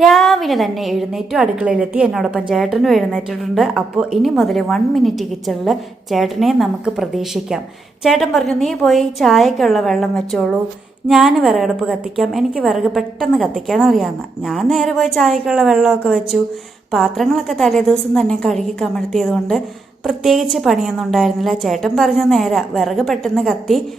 രാവിലെ തന്നെ എഴുന്നേറ്റും അടുക്കളയിലെത്തി. എന്നോടൊപ്പം ചേട്ടനും എഴുന്നേറ്റിട്ടുണ്ട്. അപ്പോൾ ഇനി മുതൽ വൺ മിനിറ്റ് കിച്ചണിൽ ചേട്ടനെ നമുക്ക് പ്രതീക്ഷിക്കാം. ചേട്ടൻ പറഞ്ഞു നീ പോയി ചായക്കുള്ള വെള്ളം വെച്ചോളൂ. ഞാൻ വിറകടുപ്പ് കത്തിക്കാം. എനിക്ക് വിറക് പെട്ടെന്ന് കത്തിക്കാൻ അറിയാമെന്ന്. ഞാൻ നേരെ പോയി ചായക്കുള്ള വെള്ളമൊക്കെ വെച്ചു. പാത്രങ്ങളൊക്കെ തലേദിവസം തന്നെ കഴുകി കമഴ്ത്തിയത് കൊണ്ട് പ്രത്യേകിച്ച് പണിയൊന്നും ഉണ്ടായിരുന്നില്ല. ചേട്ടൻ പറഞ്ഞ നേരെ വിറക് പെട്ടെന്ന് കത്തി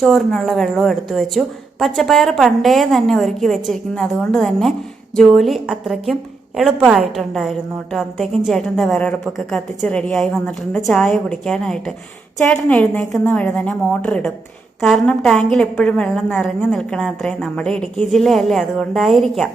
ചോറിനുള്ള വെള്ളവും എടുത്തു വെച്ചു. പച്ചപ്പയർ പണ്ടേ തന്നെ ഒരുക്കി വെച്ചിരിക്കുന്നത് അതുകൊണ്ട് തന്നെ ജോലി അത്രയ്ക്കും എളുപ്പമായിട്ടുണ്ടായിരുന്നു കേട്ടോ. അന്നത്തേക്കും ചേട്ടന്റെ വിറകടുപ്പൊക്കെ കത്തിച്ച് റെഡിയായി വന്നിട്ടുണ്ട്. ചായ കുടിക്കാനായിട്ട്. ചേട്ടൻ എഴുന്നേൽക്കുന്ന വഴി തന്നെ മോട്ടർ ഇടും. കാരണം ടാങ്കിൽ എപ്പോഴും വെള്ളം നിറഞ്ഞു നിൽക്കണം അത്രേ നമ്മുടെ ഇടുക്കി ജില്ലയല്ലേ അതുകൊണ്ടായിരിക്കാം.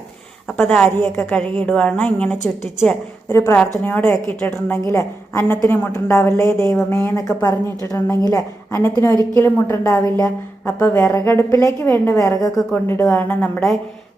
അപ്പോൾ അത് അരിയൊക്കെ കഴുകിയിടുവാണ്. ഇങ്ങനെ ചുറ്റിച്ച് ഒരു പ്രാർത്ഥനയോടെയൊക്കെ ഇട്ടിട്ടുണ്ടെങ്കിൽ അന്നത്തിന് മുട്ടുണ്ടാവില്ലേ ദൈവമേ എന്നൊക്കെ പറഞ്ഞിട്ടിട്ടുണ്ടെങ്കിൽ അന്നത്തിന് ഒരിക്കലും മുട്ടുണ്ടാവില്ല. അപ്പോൾ വിറകടുപ്പിലേക്ക് വേണ്ട വിറകൊക്കെ കൊണ്ടിടുവാണ് നമ്മുടെ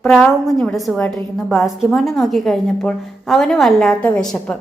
പ്രാവും കുഞ്ഞിവിടെ സുഖമായിട്ടിരിക്കുന്നു ബാസ്കിമോനെ നോക്കിക്കഴിഞ്ഞപ്പോൾ അവന് വല്ലാത്ത വിശപ്പ്.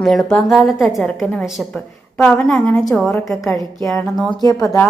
വെളുപ്പാങ്കാലത്തെ ചെറുക്കന് വിശപ്പ്. അപ്പം അവൻ അങ്ങനെ ചോറൊക്കെ കഴിക്കുകയാണ്. നോക്കിയപ്പോൾ ദാ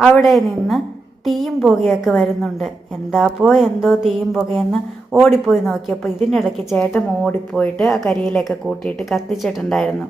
അവിടെ നിന്ന് തീയും പുകയൊക്കെ വരുന്നുണ്ട്. എന്താപ്പോ എന്തോ തീയും പുകയെന്ന് ഓടിപ്പോയി നോക്കിയപ്പോൾ ഇതിനിടയ്ക്ക് ചേട്ടൻ ഓടിപ്പോയിട്ട് ആ കരിയിലേക്ക് കൂട്ടിയിട്ട് കത്തിച്ചിട്ടുണ്ടായിരുന്നു.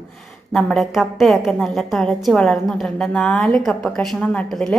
നമ്മുടെ കപ്പയൊക്കെ നല്ല തഴച്ച് വളർന്നിട്ടുണ്ട്. നാല് കപ്പ കഷണം നട്ടതിൽ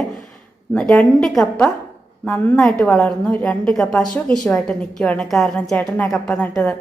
രണ്ട് കപ്പ നന്നായിട്ട് വളർന്നു. രണ്ട് കപ്പ അശു കിശുവായിട്ട് നിൽക്കുവാണ് കാരണം ചേട്ടൻ ആ കപ്പ നട്ടത്.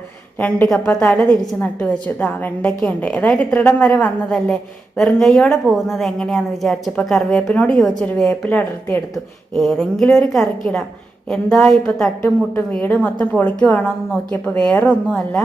രണ്ട് കപ്പ തല തിരിച്ച് നട്ടു വെച്ചു വെണ്ടയ്ക്കയുണ്ട്. ഏതായിട്ട് ഇത്രയിടം വരെ വന്നതല്ലേ? വെറും കൈയോടെ പോകുന്നത് എങ്ങനെയാണെന്ന് വിചാരിച്ചപ്പോൾ കറിവേപ്പിനോട് ചോദിച്ചൊരു വേപ്പില അടർത്തി എടുത്തു ഏതെങ്കിലും ഒരു കറിക്കിടാം. എന്താ ഇപ്പോൾ തട്ടും മുട്ടും വീട് മൊത്തം പൊളിക്കുവാണോ എന്ന് നോക്കിയപ്പോൾ വേറെ ഒന്നുമല്ല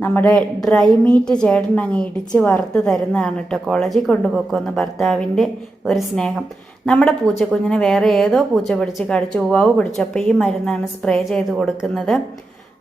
നമ്മുടെ ഡ്രൈ മീറ്റ് ചേട്ടൻ അങ്ങ് ഇടിച്ച് വറുത്ത് തരുന്നതാണ് കേട്ടോ കോളേജിൽ കൊണ്ടുപോക്കുമെന്ന് ഭർത്താവിന്റെ ഒരു സ്നേഹം. നമ്മുടെ പൂച്ചക്കുഞ്ഞിനെ വേറെ ഏതോ പൂച്ച പിടിച്ച് കടിച്ച് ഉവാവ് പിടിച്ചു. അപ്പോൾ ഈ മരുന്നാണ് സ്പ്രേ ചെയ്ത് കൊടുക്കുന്നത്.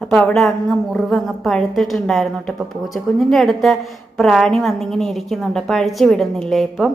അപ്പോൾ അവിടെ അങ്ങ് മുറിവ് അങ്ങ് പഴുത്തിട്ടുണ്ടായിരുന്നു കേട്ടോ അപ്പോൾ പൂച്ചക്കുഞ്ഞിന്റെ അടുത്ത് പ്രാണി വന്നിങ്ങനെ ഇരിക്കുന്നുണ്ട്. അപ്പോൾ അഴിച്ചു വിടുന്നില്ലേ ഇപ്പം?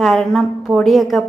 കാരണം പൊടിയൊക്കെ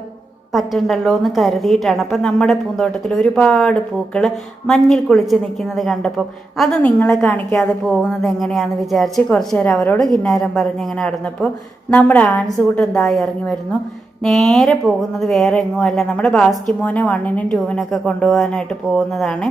പറ്റണ്ടല്ലോ എന്ന് കരുതിയിട്ടാണ്. അപ്പം നമ്മുടെ പൂന്തോട്ടത്തിൽ ഒരുപാട് പൂക്കൾ മഞ്ഞിൽ കുളിച്ച് നിൽക്കുന്നത് കണ്ടപ്പോൾ അത് നിങ്ങളെ കാണിക്കാതെ പോകുന്നത് എങ്ങനെയാണെന്ന് വിചാരിച്ച് കുറച്ച് നേരം അവരോട് കിന്നാരം പറഞ്ഞ് ഇങ്ങനെ നടന്നപ്പോൾ നമ്മുടെ ആൻസുകൂട്ട് എന്തായി ഇറങ്ങി വരുന്നു. നേരെ പോകുന്നത് വേറെ എങ്ങും അല്ല. നമ്മുടെ ബാസ്കിമോനെ വണ്ണിനും ടൂവിനൊക്കെ കൊണ്ടുപോകാനായിട്ട് പോകുന്നതാണ്.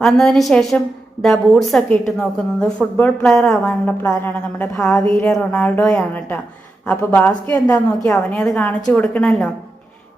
വന്നതിന് ശേഷം ദ ബൂട്ട്സൊക്കെ ഇട്ട് നോക്കുന്നത്. ഫുട്ബോൾ പ്ലെയർ ആവാനുള്ള പ്ലാനാണ് നമ്മുടെ ഭാവിയിലെ റൊണാൾഡോയാണ് കേട്ടോ അപ്പോൾ ബാസ്കി എന്താ നോക്കി അവനെ അത് കാണിച്ചു കൊടുക്കണമല്ലോ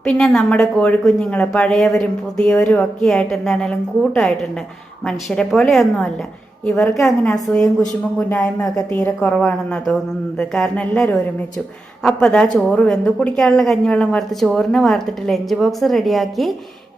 പിന്നെ നമ്മുടെ കോഴിക്കുഞ്ഞുങ്ങൾ പഴയവരും പുതിയവരും ഒക്കെ ആയിട്ട് എന്താണേലും കൂട്ടായിട്ടുണ്ട്. മനുഷ്യരെ പോലെയൊന്നുമല്ല. ഇവർക്ക് അങ്ങനെ അസൂയയും കുശുമ്പും കുന്നായ്മയും ഒക്കെ തീരെ കുറവാണെന്നാണ് തോന്നുന്നത്. കാരണം എല്ലാവരും ഒരുമിച്ചു. അപ്പോൾ അതാ ചോറ് വെന്ത് കുടിക്കാനുള്ള കഞ്ഞിവെള്ളം വറുത്ത് ചോറിന് വാർത്തിട്ട് ലഞ്ച് ബോക്സ് റെഡിയാക്കി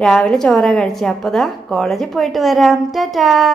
രാവിലെ ചോറ കഴിച്ച്. അപ്പോൾ ദാ കോളേജിൽ പോയിട്ട് വരാം. ടാറ്റാ!